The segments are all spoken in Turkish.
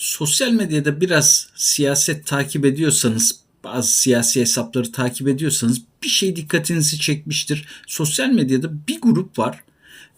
sosyal medyada biraz siyaset takip ediyorsanız, bazı siyasi hesapları takip ediyorsanız bir şey dikkatinizi çekmiştir. Sosyal medyada bir grup var.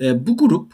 E, bu grup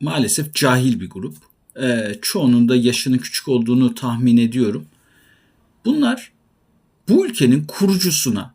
maalesef cahil bir grup. E, çoğunun da yaşının küçük olduğunu tahmin ediyorum. Bunlar bu ülkenin kurucusuna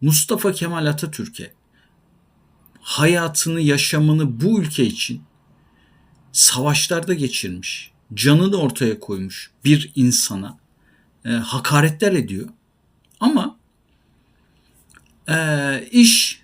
Mustafa Kemal Atatürk'e hayatını, yaşamını bu ülke için savaşlarda geçirmiş, canını ortaya koymuş bir insana e, hakaretler ediyor. Ama e, iş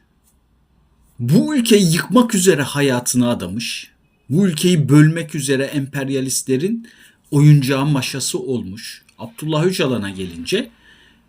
bu ülkeyi yıkmak üzere hayatını adamış, bu ülkeyi bölmek üzere emperyalistlerin oyuncağı maşası olmuş. Abdullah Öcalan'a gelince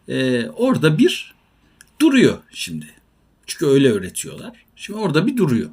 e, orada bir duruyor şimdi. Çünkü öyle öğretiyorlar. Şimdi orada bir duruyor.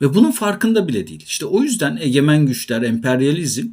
Ve bunun farkında bile değil. İşte o yüzden egemen güçler, emperyalizm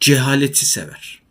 cehaleti sever.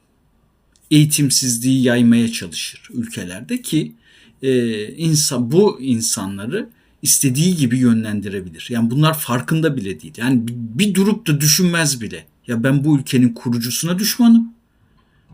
Eğitimsizliği yaymaya çalışır ülkelerde ki e, insan bu insanları istediği gibi yönlendirebilir. Yani bunlar farkında bile değil. Yani bir, durup da düşünmez bile. Ya ben bu ülkenin kurucusuna düşmanım.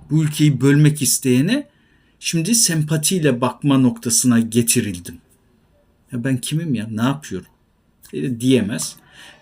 Bu ülkeyi bölmek isteyene şimdi sempatiyle bakma noktasına getirildim. Ya ben kimim ya? Ne yapıyorum? E, diyemez.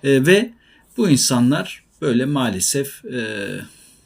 E, ve bu insanlar böyle maalesef e,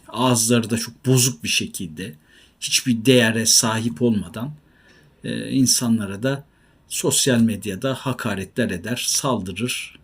ağızları da çok bozuk bir şekilde hiçbir değere sahip olmadan e, insanlara da sosyal medyada hakaretler eder, saldırır.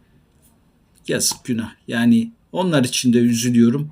Yazık günah. Yani onlar için de üzülüyorum.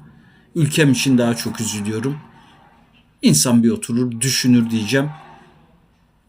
Ülkem için daha çok üzülüyorum. İnsan bir oturur, düşünür diyeceğim.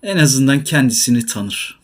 En azından kendisini tanır.